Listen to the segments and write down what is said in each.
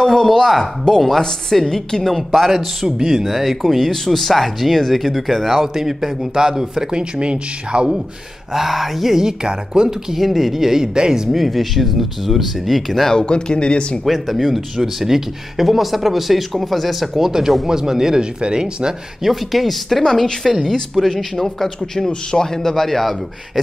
Então vamos lá? Bom, a Selic não para de subir, né? E com isso, sardinhas aqui do canal têm me perguntado frequentemente, Raul, ah, e aí, cara, quanto que renderia aí 10 mil investidos no Tesouro Selic, né? Ou quanto que renderia 50 mil no Tesouro Selic? Eu vou mostrar para vocês como fazer essa conta de algumas maneiras diferentes, né? E eu fiquei extremamente feliz por a gente não ficar discutindo só renda variável. É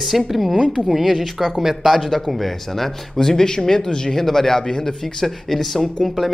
sempre muito ruim a gente ficar com metade da conversa, né? Os investimentos de renda variável e renda fixa, eles são complementares.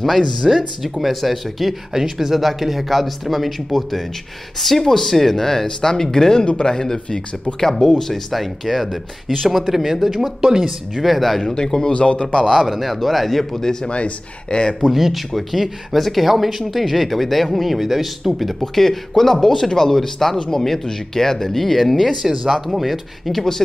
Mas antes de começar isso aqui, a gente precisa dar aquele recado extremamente importante. Se você né, está migrando para a renda fixa porque a bolsa está em queda, isso é uma tremenda de uma tolice, de verdade. Não tem como eu usar outra palavra, né? Adoraria poder ser mais é, político aqui, mas é que realmente não tem jeito. É uma ideia ruim, uma ideia estúpida. Porque quando a bolsa de valores está nos momentos de queda ali, é nesse exato momento em que você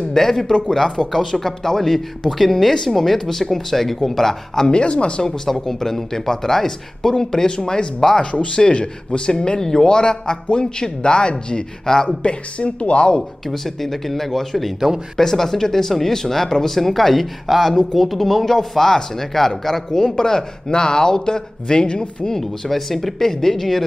deve procurar focar o seu capital ali. Porque nesse momento você consegue comprar a mesma ação que você estava comprando um tempo atrás por um preço mais baixo, ou seja, você melhora a quantidade, a, o percentual que você tem daquele negócio ali. Então, presta bastante atenção nisso, né, para você não cair a, no conto do mão de alface, né, cara? O cara compra na alta, vende no fundo. Você vai sempre perder dinheiro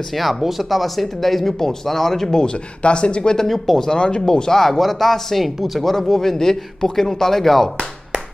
assim. Ah, a bolsa estava a 110 mil pontos, tá na hora de bolsa. Tá a 150 mil pontos, tá na hora de bolsa. Ah, agora tá a 100. Putz, agora eu vou vender porque não tá legal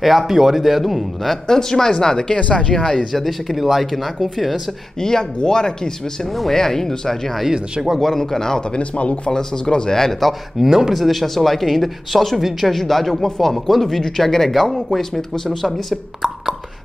é a pior ideia do mundo, né? Antes de mais nada, quem é Sardinha Raiz, já deixa aquele like na confiança. E agora aqui, se você não é ainda o Sardinha Raiz, né? chegou agora no canal, tá vendo esse maluco falando essas groselhas e tal, não precisa deixar seu like ainda, só se o vídeo te ajudar de alguma forma. Quando o vídeo te agregar um conhecimento que você não sabia, você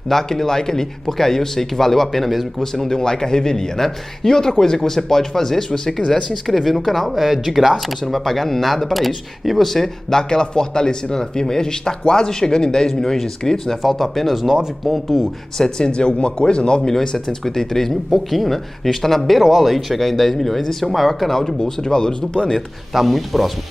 dá aquele like ali, porque aí eu sei que valeu a pena mesmo que você não dê um like à revelia, né? E outra coisa que você pode fazer, se você quiser se inscrever no canal, é de graça, você não vai pagar nada para isso, e você dá aquela fortalecida na firma aí. A gente está quase chegando em 10 milhões de inscritos, né? Faltam apenas 9.700 e alguma coisa, 9 milhões 753 mil, pouquinho, né? A gente está na berola aí de chegar em 10 milhões e ser o maior canal de bolsa de valores do planeta. Tá muito próximo.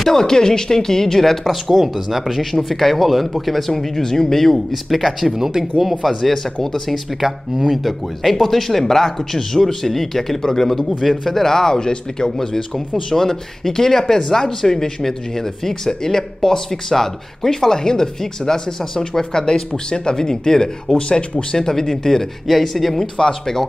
Então aqui a gente tem que ir direto para as contas, né? Pra gente não ficar enrolando, porque vai ser um videozinho meio explicativo. Não tem como fazer essa conta sem explicar muita coisa. É importante lembrar que o Tesouro Selic é aquele programa do governo federal, já expliquei algumas vezes como funciona, e que ele, apesar de ser um investimento de renda fixa, ele é pós-fixado. Quando a gente fala renda fixa, dá a sensação de que vai ficar 10% a vida inteira ou 7% a vida inteira. E aí seria muito fácil pegar uma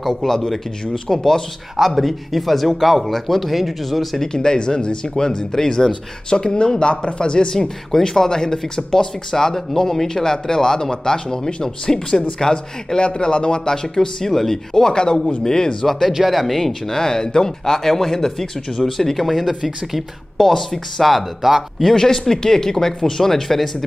calculadora aqui de juros compostos, abrir e fazer o cálculo, né? Quanto rende o Tesouro Selic em 10 anos, em 5 anos, em 3 anos? Só que não dá para fazer assim. Quando a gente fala da renda fixa pós-fixada, normalmente ela é atrelada a uma taxa, normalmente não, 100% dos casos, ela é atrelada a uma taxa que oscila ali, ou a cada alguns meses, ou até diariamente, né? Então, é uma renda fixa, o Tesouro Selic é uma renda fixa aqui pós-fixada, tá? E eu já expliquei aqui como é que funciona a diferença entre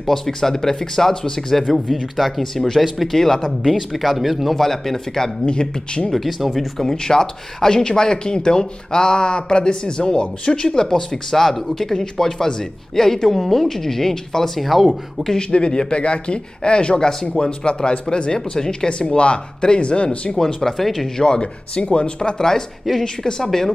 pós-fixado e pré-fixado. Se você quiser ver o vídeo que tá aqui em cima, eu já expliquei lá, tá bem explicado mesmo, não vale a pena ficar me repetindo aqui, senão o vídeo fica muito chato. A gente vai aqui então para decisão logo. Se o título é pós-fixado, o que, que a gente pode fazer? E aí tem um monte de gente que fala assim, Raul, o que a gente deveria pegar aqui é jogar cinco anos para trás, por exemplo. Se a gente quer simular três anos, cinco anos para frente, a gente joga cinco anos para trás e a gente fica sabendo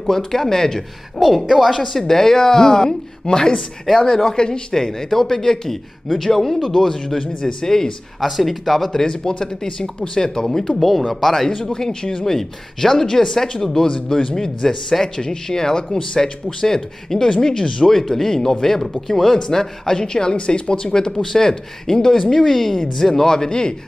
quanto que é a média. Bom, eu acho essa ideia ruim, mas é a melhor que a gente tem, né? Então eu peguei aqui, no dia 1 do 12 de 2016, a Selic estava 13,75%, estava muito bom, né? Paraíso do rentismo aí. Já no dia 7 do 12 de 2017, a gente tinha ela com 7%. Em 2018 ali, em novembro, um pouquinho antes, né, a gente tinha ela em 6,50%. Em 2019 ali,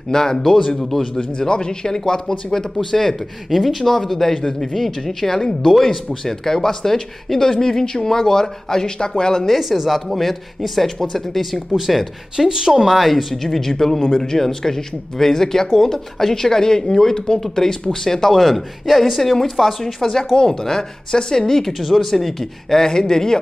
na 12 do 12 de 2019, a gente tinha ela em 4,50%. Em 29 do 10 de 2020, a gente tinha ela em 2%, caiu bastante. Em 2021 agora, a gente está com ela nesse exato momento em 7,75%. Se a gente somar isso e dividir pelo número de anos que a gente fez aqui a conta, a gente chegaria em 8,3% ao ano. E aí seria muito fácil a gente fazer a conta, né? Se a Selic, o Tesouro Selic, é, renderia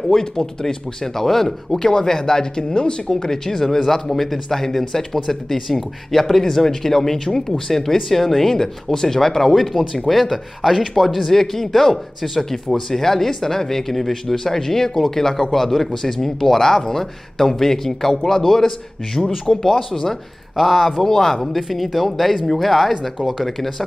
8,3% ao ano, o que é uma verdade que não se concretiza, no exato momento ele está rendendo 7,75% e a previsão é de que ele aumente 1% esse ano ainda, ou seja, vai para 8,50%, a gente pode dizer aqui então, se isso aqui fosse realista, né? Vem aqui no Investidor Sardinha, coloquei lá a calculadora que vocês me imploravam, né? Então vem aqui em calculadoras, juros compostos, né? Ah, vamos lá, vamos definir então 10 mil reais, né? Colocando aqui nessa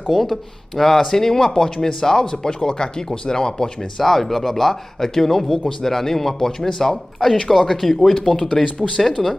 conta, ah, sem nenhum aporte mensal, você pode colocar aqui, considerar um aporte mensal e blá blá blá. Aqui eu não vou considerar nenhum aporte mensal. A gente coloca aqui 8,3%, né?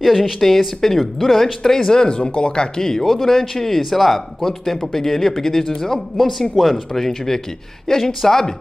E a gente tem esse período durante três anos, vamos colocar aqui, ou durante, sei lá, quanto tempo eu peguei ali? Eu peguei desde, vamos cinco anos para a gente ver aqui. E a gente sabe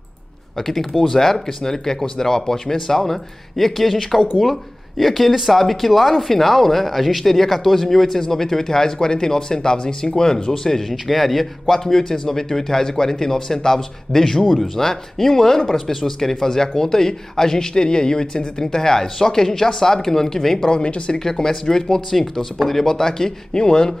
Aqui tem que pôr o zero, porque senão ele quer considerar o aporte mensal, né? E aqui a gente calcula E aqui ele sabe que lá no final, né, a gente teria R$ 14.898,49 em 5 anos, ou seja, a gente ganharia R$ 4.898,49 de juros, né? Em um ano, para as pessoas que querem fazer a conta aí, a gente teria aí 830 reais. Só que a gente já sabe que no ano que vem, provavelmente a Selic já começa de 8,5. Então você poderia botar aqui em um ano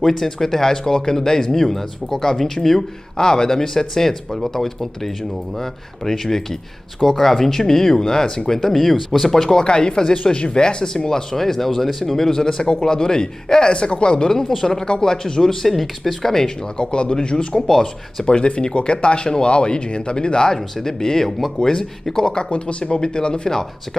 850 reais colocando 10 mil, né? Se for colocar 20 mil, ah, vai dar 1.700. Pode botar 8,3 de novo, né? Pra gente ver aqui. Se colocar 20 mil, né? 50 mil. Você pode colocar aí e fazer suas diversas simulações, né? Usando esse número, usando essa calculadora aí. É, essa calculadora não funciona para calcular tesouro Selic especificamente, né? É uma calculadora de juros compostos. Você pode definir qualquer taxa anual aí de rentabilidade, um CDB, alguma coisa, e colocar quanto você vai obter lá no final. Isso aqui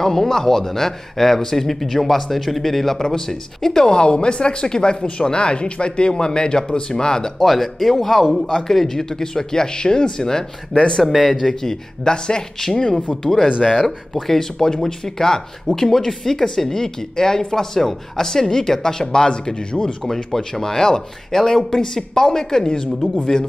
é uma mão na roda, né? É, vocês me pediam bastante, eu liberei lá para vocês. Então, Raul, mas será que isso aqui vai funcionar? A gente vai ter uma média aproximada? Olha, eu, Raul, acredito que isso aqui, a chance, né, dessa média aqui dar certinho no futuro é zero, porque isso pode modificar. O que modifica a Selic é a inflação. A Selic, a taxa básica de juros, como a gente pode chamar ela, ela é o principal mecanismo do governo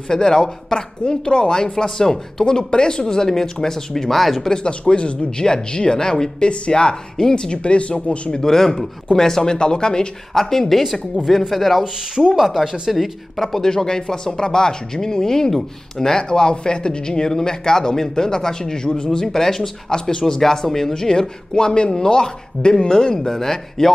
federal para controlar a inflação. Então, quando o preço dos alimentos começa a subir demais, o preço das coisas do dia a dia, né, o IPCA, índice de preços ao consumidor amplo, começa a aumentar loucamente, a tendência é que o governo federal suba a taxa Selic para poder jogar a inflação para baixo, diminuindo né, a oferta de dinheiro no mercado, aumentando a taxa de juros nos empréstimos, as pessoas gastam menos dinheiro, com a menor demanda né, e a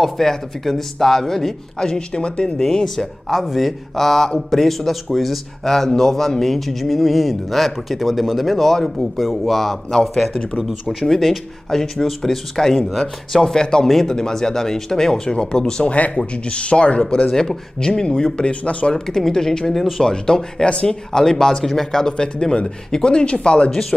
oferta ficando estável ali, a gente tem uma tendência a ver ah, o preço das coisas ah, novamente diminuindo, né? Porque tem uma demanda menor, o, a, a oferta de produtos continua idêntica, a gente vê os preços caindo, né? Se a oferta aumenta demasiadamente também, ou seja, uma produção recorde de soja, por exemplo, diminui o preço da soja porque tem muita gente vendendo soja. Então, é assim a lei básica de mercado, oferta e demanda. E quando a gente fala disso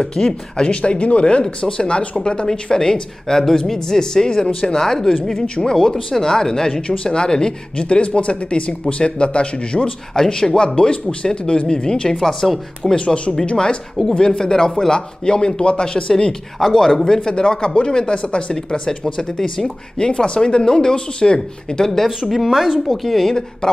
aqui, a gente está ignorando que são cenários completamente diferentes. É, 2016 era um cenário, 2021 é outro cenário, né? A gente tinha um cenário ali de 13,75% da taxa de juros, a gente chegou a 2% em 2020, a inflação começou a subir demais, o governo federal foi lá e aumentou a taxa Selic. Agora, o governo federal acabou de aumentar essa taxa Selic para 7,75 e a inflação ainda não deu sossego. Então ele deve subir mais um pouquinho ainda para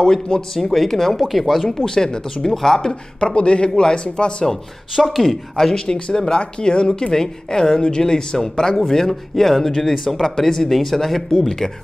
8,5 aí, que não é um pouquinho, é quase 1%, né? Tá subindo rápido para poder regular essa inflação. Só que a gente tem que se lembrar que ano que vem é ano de eleição para governo e é ano de eleição para presidência da República.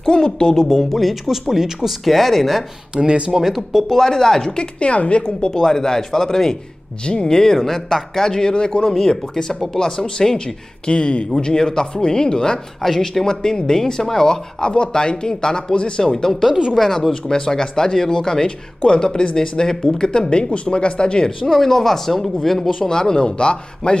Como todo bom político, os políticos querem, né, nesse momento popularidade. O que que tem a ver com popularidade? Fala para mim dinheiro, né? Tacar dinheiro na economia, porque se a população sente que o dinheiro está fluindo, né? A gente tem uma tendência maior a votar em quem está na posição. Então, tanto os governadores começam a gastar dinheiro localmente, quanto a presidência da República também costuma gastar dinheiro. Isso não é uma inovação do governo Bolsonaro, não, tá? Mas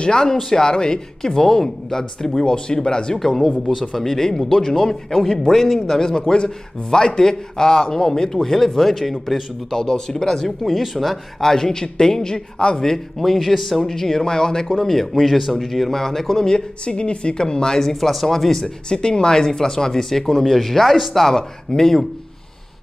já anunciaram aí que vão distribuir o Auxílio Brasil, que é o novo Bolsa Família aí, mudou de nome, é um rebranding da mesma coisa, vai ter uh, um aumento relevante aí no preço do tal do Auxílio Brasil. Com isso, né? A gente tende a ver haver uma injeção de dinheiro maior na economia. Uma injeção de dinheiro maior na economia significa mais inflação à vista. Se tem mais inflação à vista e a economia já estava meio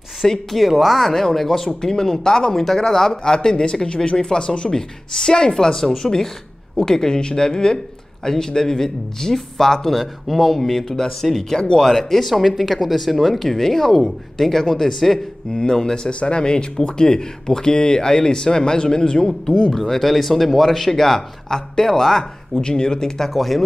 sei que lá, né, o negócio, o clima não estava muito agradável, a tendência é que a gente veja uma inflação subir. Se a inflação subir, o que, que a gente deve ver? A gente deve ver de fato né, um aumento da Selic. Agora, esse aumento tem que acontecer no ano que vem, Raul? Tem que acontecer? Não necessariamente. Por quê? Porque a eleição é mais ou menos em outubro, né? então a eleição demora a chegar. Até lá, o dinheiro tem que estar tá correndo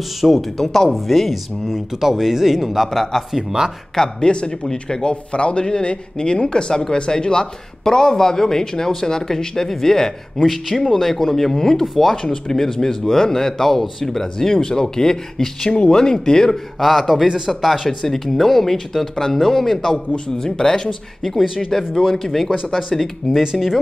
solto. Então, talvez, muito talvez aí, não dá para afirmar, cabeça de político é igual fralda de neném, ninguém nunca sabe o que vai sair de lá. Provavelmente, né, o cenário que a gente deve ver é um estímulo na economia muito forte nos primeiros meses do ano, né, tal Auxílio Brasil, sei lá o quê, estímulo o ano inteiro. Ah, talvez essa taxa de Selic não aumente tanto para não aumentar o custo dos empréstimos e com isso a gente deve ver o ano que vem com essa taxa Selic nesse nível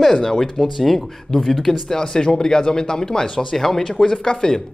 mesmo, né, 8.5. Duvido que eles sejam obrigados a aumentar muito mais, só se realmente a coisa ficar feia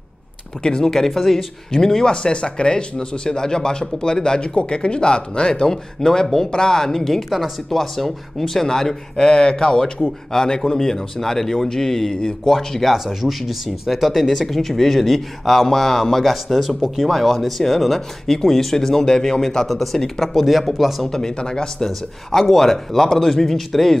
porque eles não querem fazer isso. Diminuir o acesso a crédito na sociedade abaixa a popularidade de qualquer candidato, né? Então não é bom para ninguém que está na situação um cenário é, caótico ah, na economia, né? Um cenário ali onde corte de gastos, ajuste de cintos, né? Então a tendência é que a gente veja ali ah, uma, uma gastança um pouquinho maior nesse ano, né? E com isso eles não devem aumentar tanta Selic para poder a população também estar tá na gastança. Agora, lá para 2023,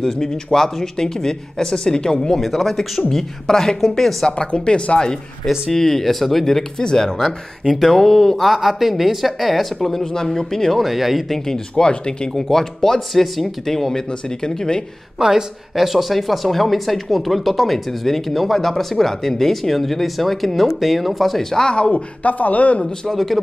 2024, a gente tem que ver essa Selic em algum momento ela vai ter que subir para recompensar, para compensar aí esse, essa doideira doideira que fizeram, né? Então a, a tendência é essa, pelo menos na minha opinião, né? E aí tem quem discorde, tem quem concorde. Pode ser sim que tenha um aumento na Selic ano que vem, mas é só se a inflação realmente sair de controle totalmente. Se eles verem que não vai dar para segurar. A tendência em ano de eleição é que não tenha, não faça isso. Ah, Raul, tá falando do sei do que do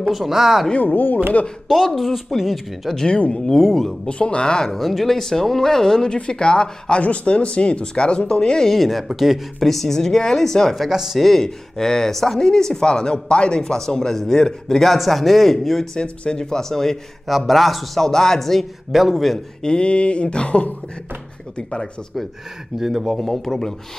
Bolsonaro e o Lula, meu Deus. todos os políticos, gente. A Dilma, Lula, Bolsonaro. Ano de eleição não é ano de ficar ajustando cinto. Os caras não estão nem aí, né? Porque precisa de ganhar a eleição. FHC, é, Sarney nem se fala, né? O pai da inflação brasileira. Obrigado, Sarney. 1.800% de inflação aí. Abraços, saudades, hein? Belo governo. E então. eu tenho que parar com essas coisas. Ainda vou arrumar um problema.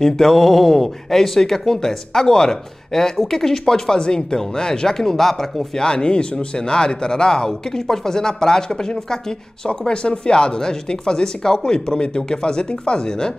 Então, é isso aí que acontece. Agora, é, o que, que a gente pode fazer então, né? Já que não dá para confiar nisso, no cenário e tarará, o que, que a gente pode fazer na prática para a gente não ficar aqui só conversando fiado, né? A gente tem que fazer esse cálculo aí. Prometer o que é fazer, tem que fazer, né?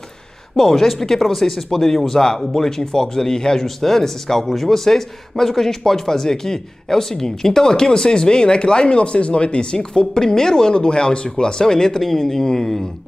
Bom, já expliquei para vocês vocês poderiam usar o Boletim Focus ali reajustando esses cálculos de vocês, mas o que a gente pode fazer aqui é o seguinte. Então aqui vocês veem né, que lá em 1995 foi o primeiro ano do real em circulação, ele entra em, em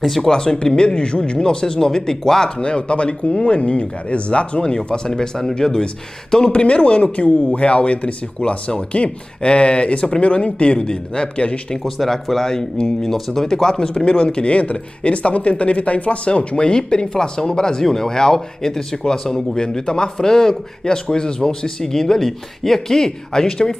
em circulação em 1 de julho de 1994, né? Eu tava ali com um aninho, cara, exatos um aninho, eu faço aniversário no dia 2. Então, no primeiro ano que o real entra em circulação aqui, é, esse é o primeiro ano inteiro dele, né? Porque a gente tem que considerar que foi lá em, em 1994, mas o primeiro ano que ele entra, eles estavam tentando evitar a inflação, tinha uma hiperinflação no Brasil, né? O real entra em circulação no governo do Itamar Franco e as coisas vão se seguindo ali. E aqui, a gente tem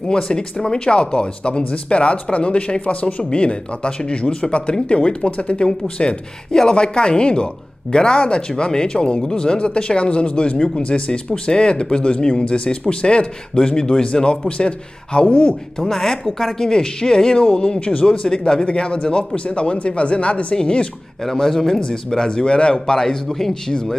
uma Selic extremamente alta, ó, eles estavam desesperados para não deixar a inflação subir, né? Então, a taxa de juros foi para 38,71%. E ela vai caindo, ó gradativamente ao longo dos anos, até chegar nos anos 2000 com 16%, depois 2001 16%, 2002 19%. Raul, então na época o cara que investia aí no, num tesouro Selic da vida ganhava 19% ao ano sem fazer nada e sem risco. Era mais ou menos isso. O Brasil era o paraíso do rentismo, né?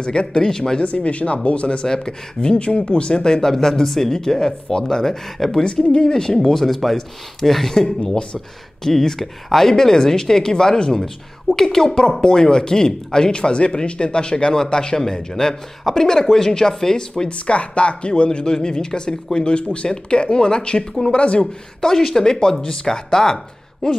Isso aqui é triste, imagina você investir na bolsa nessa época, 21% da rentabilidade do Selic, é foda, né? É por isso que ninguém investia em bolsa nesse país. Nossa, que isca. Aí beleza, a gente tem aqui vários números. O que, que eu proponho aqui a gente fazer para a gente tentar chegar numa taxa média, né? A primeira coisa que a gente já fez foi descartar aqui o ano de 2020, que a Selic ficou em 2%, porque é um ano atípico no Brasil. Então a gente também pode descartar uns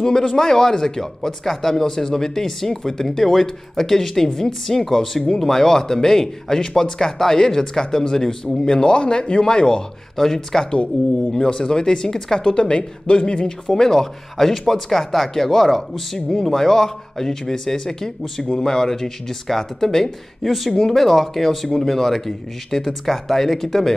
números maiores aqui, ó. Pode descartar 1995, foi 38. Aqui a gente tem 25, ó, o segundo maior também. A gente pode descartar ele, já descartamos ali o menor, né, e o maior. Então a gente descartou o 1995 e descartou também 2020 que foi o menor. A gente pode descartar aqui agora, ó, o segundo maior, a gente vê se é esse aqui. O segundo maior a gente descarta também e o segundo menor. Quem é o segundo menor aqui? A gente tenta descartar ele aqui também,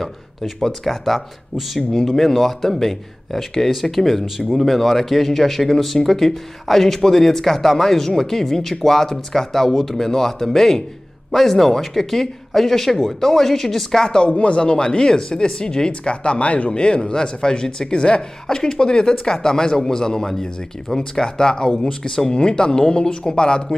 ó. Então a gente pode descartar o segundo menor também. Acho que é esse aqui mesmo. O segundo menor aqui, a gente já chega no 5 aqui. A gente poderia descartar mais um aqui, 24, descartar o outro menor também. Mas não, acho que aqui a gente já chegou. Então a gente descarta algumas anomalias, você decide aí descartar mais ou menos, né? Você faz do jeito que você quiser. Acho que a gente poderia até descartar mais algumas anomalias aqui. Vamos descartar alguns que são muito anômalos comparado com o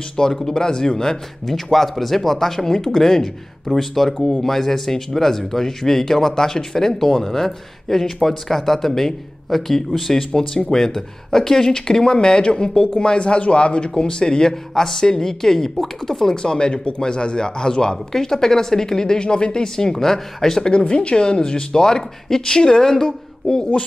histórico do Brasil, né? 24, por exemplo, é uma taxa muito grande para o histórico mais recente do Brasil. Então a gente vê aí que é uma taxa diferentona, né? E a gente pode descartar também aqui o 6,50. Aqui a gente cria uma média um pouco mais razoável de como seria a Selic aí. Por que, que eu estou falando que isso é uma média um pouco mais razoável? Porque a gente está pegando a Selic ali desde 95, né? A gente está pegando 20 anos de histórico e tirando os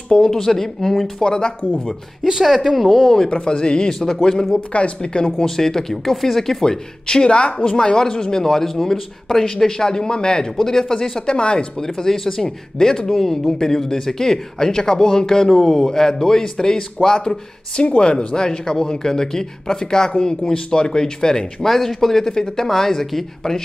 pontos ali muito fora da curva. Isso é ter um nome para fazer isso, toda coisa, mas não vou ficar explicando o conceito aqui. O que eu fiz aqui foi tirar os maiores e os menores números para a gente deixar ali uma média. Eu poderia fazer isso até mais, poderia fazer isso assim, dentro de um, de um período desse aqui, a gente acabou arrancando 2, 3, 4, 5 anos, né? A gente acabou arrancando aqui para ficar com, com um histórico aí diferente. Mas a gente poderia ter feito até mais aqui para a gente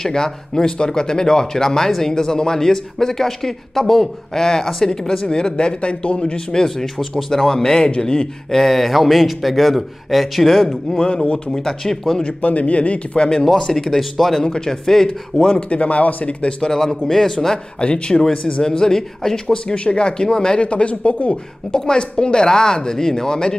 chegar num histórico até melhor, tirar mais ainda as anomalias, mas aqui eu acho que tá bom. É, a Selic brasileira deve tá em torno disso mesmo. Se a gente fosse considerar uma média ali, é, realmente pegando, é, tirando um ano ou outro muito atípico, ano de pandemia ali, que foi a menor Selic da história, nunca tinha feito, o ano que teve a maior Selic da história lá no começo, né? A gente tirou esses anos ali, a gente conseguiu chegar aqui numa média talvez um pouco, um pouco mais ponderada ali, né? Uma média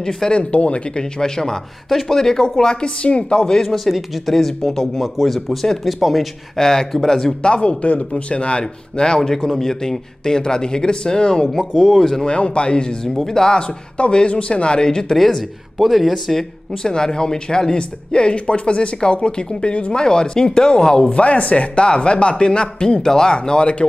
diferentona aqui que a gente vai chamar. Então a gente poderia calcular que sim, talvez uma Selic de 13 ponto alguma coisa por cento, principalmente é, que o Brasil está voltando para um cenário né, onde a economia tem, tem entrado em regressão, alguma coisa, não é um país desenvolvidaço, talvez um cenário aí de 13 poderia ser um cenário realmente realista. E aí a gente pode fazer esse cálculo aqui com períodos maiores. Então, Raul, vai acertar? Vai bater na pinta lá na hora que eu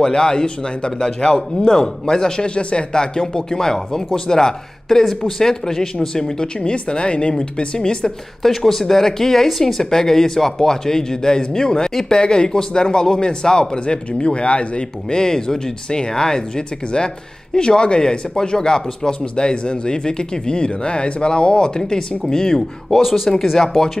olhar isso na rentabilidade real? Não, mas a chance de acertar aqui é um pouquinho maior. Vamos considerar 13% para a gente não ser muito otimista, né? E nem muito pessimista. Então a gente considera aqui, e aí sim, você pega aí seu aporte aí de 10 mil, né? E pega aí, considera um valor mensal, por exemplo, de mil reais aí por mês, ou de 100 reais, do jeito que você quiser e joga aí. Aí você pode jogar para os próximos 10 anos aí, ver o que, que vira, né? Aí você vai lá, ó, oh, 35 mil. Ou se você não quiser aporte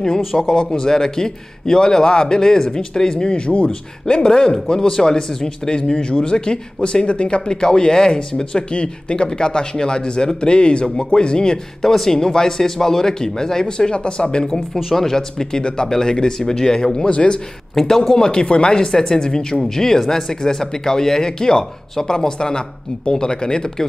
nenhum, só coloca um zero aqui e olha lá, beleza, 23 mil em juros. Lembrando, quando você olha esses 23 mil em juros aqui, você ainda tem que aplicar o IR em cima disso aqui, tem que aplicar a taxinha lá de 0,3, alguma coisinha. Então, assim, não vai ser esse valor aqui. Mas aí você já está sabendo como funciona, já te expliquei da tabela regressiva de IR algumas vezes. Então, como aqui foi mais de 721 dias, né? Se você quisesse aplicar o IR aqui, ó, só para mostrar na ponta da caneta, porque eu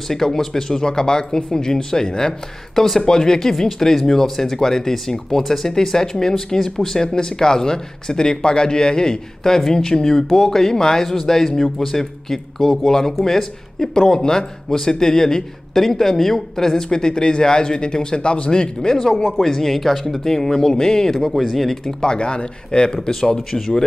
sei que algumas pessoas vão acabar confundindo isso aí, né? Então você pode ver aqui 23.945,67 menos 15% nesse caso, né? Que você teria que pagar de IR aí. Então é 20 mil e pouco aí, mais os 10 mil que você que colocou lá no começo e pronto, né? Você teria ali R$ 30.353,81 líquido, menos alguma coisinha aí que eu acho que ainda tem um emolumento, alguma coisinha ali que tem que pagar, né? É, para o pessoal do Tesouro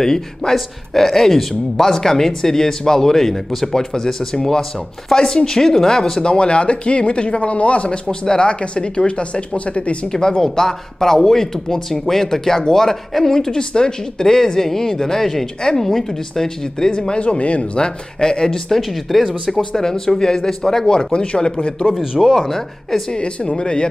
aí, mas é, é, isso, basicamente seria esse valor aí, né? Que você pode fazer essa simulação. Faz sentido, né? Você dá uma olhada aqui, muita gente vai falar, nossa, mas considerar que a Selic hoje está 7,75 e vai voltar para 8,50, que agora é muito distante de 13 ainda, né, gente? É muito distante de 13 mais ou menos, né? É, é distante de 13 você considerando o seu viés da história agora. Quando a gente olha para o retrovisor, né, esse, esse número aí é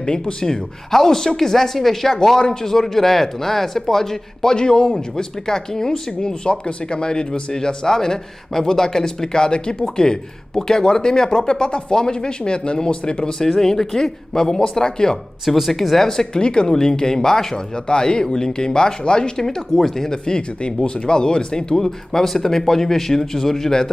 bem possível. Raul, se eu quisesse investir agora em Tesouro Direto, né, você pode, pode ir onde? Vou explicar aqui em um segundo só, porque eu sei que a maioria de vocês já sabem, né, mas vou dar aquela explicada aqui, por quê? Porque agora tem minha própria plataforma de investimento, né, não mostrei para vocês ainda aqui, mas vou mostrar aqui, ó. Se você quiser, você clica no link aí embaixo, ó, já tá aí o link aí embaixo, lá a gente tem muita coisa, tem renda fixa, tem bolsa de valores, tem tudo, mas você também pode investir no Tesouro Direto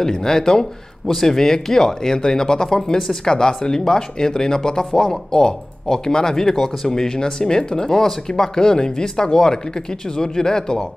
ali, né, então você vem aqui, ó, entra aí na plataforma, primeiro você se cadastra ali embaixo, entra aí na plataforma, ó, ó, que maravilha, coloca seu mês de nascimento, né? Nossa, que bacana, invista agora, clica aqui Tesouro Direto, lá, ó.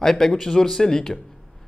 Aí pega o Tesouro Selic, ó.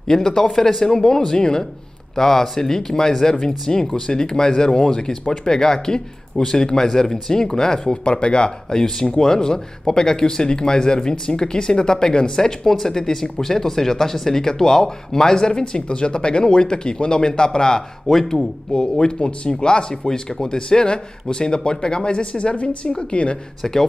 E ele ainda tá oferecendo um bônusinho, né? Tá, Selic mais 0,25, Selic mais 0,11 aqui. Você pode pegar aqui, o Selic mais 0,25, né? Se for para pegar aí os 5 anos, né? Pode pegar aqui o Selic mais 0,25 aqui, você ainda está pegando 7,75%, ou seja, a taxa Selic atual mais 0,25. Então você já está pegando 8 aqui. Quando aumentar para 8,5 lá, se for isso que acontecer, né? Você ainda pode pegar mais esse 0,25 aqui, né? Isso aqui é o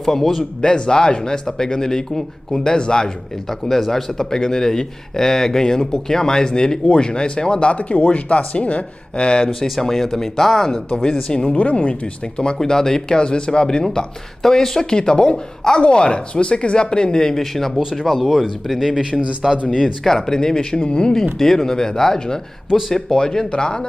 famoso deságio, né? Você está pegando ele aí com, com deságio. Ele está com deságio, você está pegando ele aí é, ganhando um pouquinho a mais nele hoje, né? Isso aí é uma data que hoje está assim, né? É, não sei se amanhã também tá, talvez assim, não dura muito isso. Tem que tomar cuidado aí, porque às vezes você vai abrir e não tá. Então é isso aqui, tá bom? Agora, se você quiser aprender a investir na Bolsa de Valores, aprender a investir nos Estados Unidos, cara, aprender a investir no mundo inteiro, na verdade, né? Você pode entrar na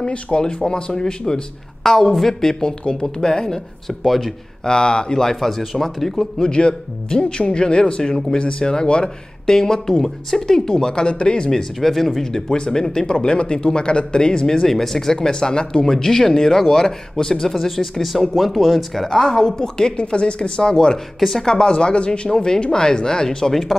minha escola de formação de investidores auvp.com.br, né? Você pode uh, ir lá e fazer a sua matrícula. No dia 21 de janeiro, ou seja, no começo desse ano agora, tem uma turma. Sempre tem turma a cada três meses. Se estiver vendo o vídeo depois também, não tem problema, tem turma a cada três meses aí. Mas se você quiser começar na turma de janeiro agora, você precisa fazer sua inscrição quanto antes, cara. Ah, Raul, por que tem que fazer a inscrição agora? Porque se acabar as vagas, a gente não vende mais, né? A gente só vende para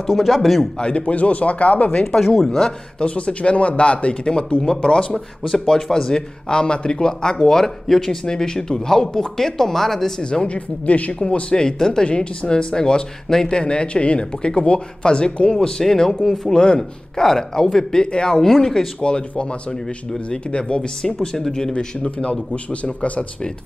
turma de abril. Aí depois, oh, só acaba, vende para julho, né? Então, se você tiver numa data aí que tem uma turma próxima, você pode fazer a matrícula agora e eu te ensino a investir tudo. Raul, por que tomar a decisão de investir com você aí? Tanta gente ensinando esse negócio na internet aí, né? Por que, que eu vou fazer com você e não com o fulano? Cara, a UVP é a única escola de formação de investidores aí que devolve 100% do dinheiro investido no final do curso se você não ficar satisfeito.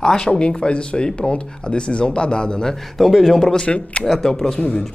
Acha alguém que faz isso aí, pronto, a decisão tá dada, né? Então, um beijão para você e até o próximo vídeo.